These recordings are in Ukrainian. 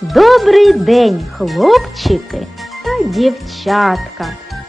Добрий день, хлопчики та дівчатка.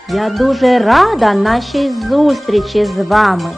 Я дуже рада нашій зустрічі з вами.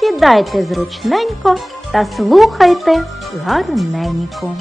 Сідайте зручненько та слухайте гарненько.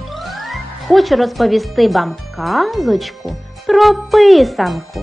Хочу розповісти вам казочку про писанку.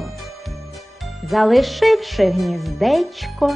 Залишивши гніздечко,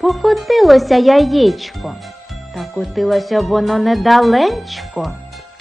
покотилося яєчко, та котилося воно недалечко.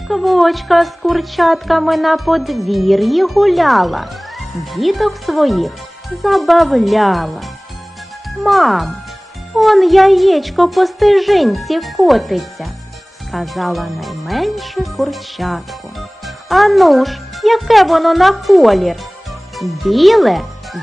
Квочка з курчатками на подвір'ї гуляла, діток своїх забавляла. Мам, он яєчко по стежинці котиться, сказала найменше курчатко. Ану ж, яке воно на колір? Біле,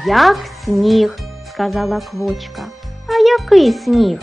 як сніг, сказала квочка. А який сніг?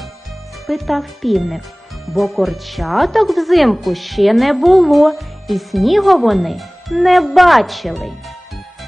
спитав півник, бо курчаток взимку ще не було, і снігу вони не бачили.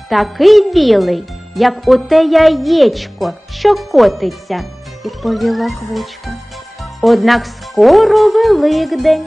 Такий білий, як оте яєчко, що котиться, відповіла квочка. Однак скоро Великдень,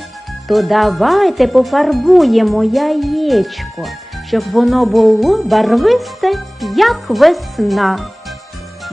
то давайте пофарбуємо яєчко, щоб воно було барвисте, як весна.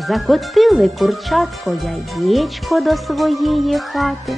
Закотили курчатко яєчко до своєї хати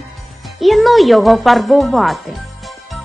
і ну його фарбувати.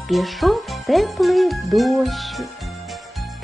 Пішов теплий дощик.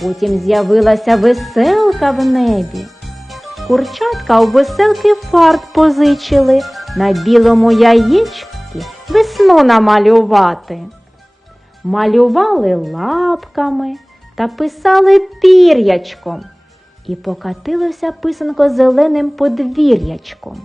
Потім з'явилася веселка в небі. Курчатка у веселки фарб позичили на білому яєчці весну намалювати. Малювали лапками та писали пір'ячком і покатилося писанко зеленим подвір'ячком.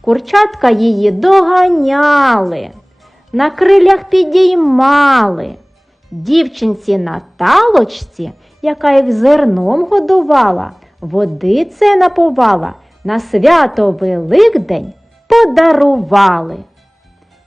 Курчатка її доганяли, на крилях підіймали. Дівчинці на талочці, яка їх зерном годувала, водице напувала, на свято Великдень подарували.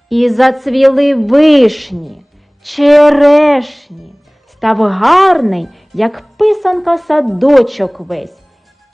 І зацвіли вишні, черешні, став гарний, як писанка садочок весь.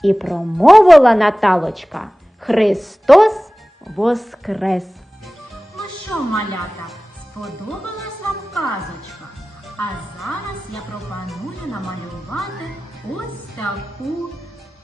І промовила Наталочка Христос Воскрес! Ну що, малята, сподобалась вам казочка? А зараз я пропоную намалювати ось таку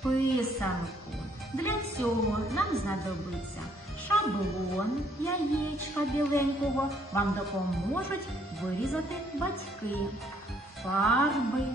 писанку. Для цього нам знадобиться шаблон, яєчка біленького. Вам допоможуть вирізати батьки, фарби,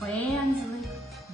пензлик,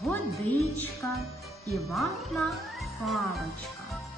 водичка і ватна паличка.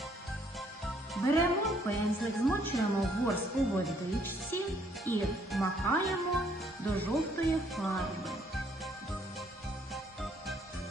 Беремо пензлик, змочуємо ворс у водичці і макаємо до жовтої фарби.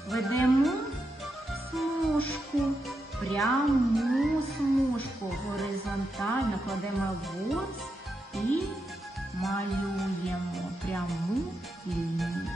Ведемо смужку, пряму смужку, горизонтально кладемо ворс і малюємо пряму лінію.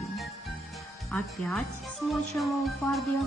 Опять смочуємо у фарбі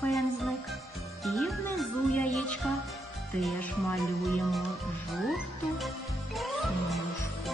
пензлик і внизу яєчка теж малюємо жовту смужку.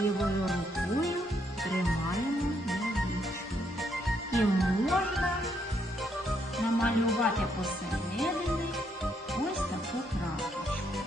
Лівою рукою тримаємо яєчко. І можна намалювати посередині ось таку крапочку.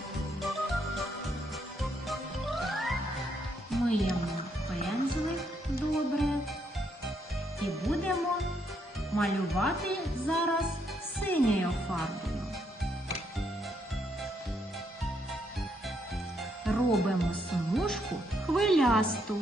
Миємо пензлик добре і будемо малювати зараз синьою фарбою. Робимо смужку хвилясту.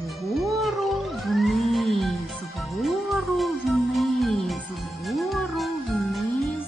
Вгору вниз, вгору вниз, вгору вниз,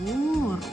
вгору.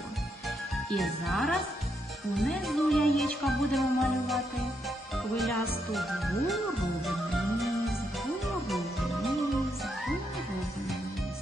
І зараз унизу яєчка будемо малювати хвилясту вгору вниз, вгору вниз, вгору вниз.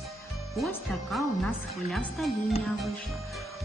Ось така у нас хвиляста лінія вийшла.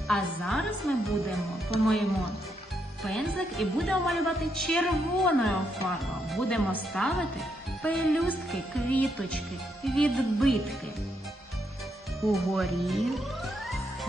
А зараз ми будемо помиємо пензлик і будемо малювати червоною фарбою. Будемо ставити пелюстки, квіточки, відбитки. Угорі,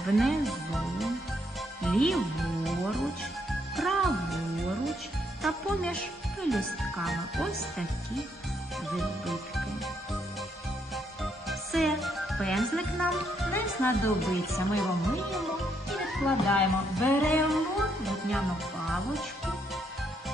внизу, ліворуч, праворуч та поміж пелюстками. Ось такі відбитки. Все, пензлик нам не знадобиться. Ми його миємо і відкладаємо. Беремо вогняну палочку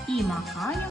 і макаємо.